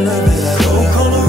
another level.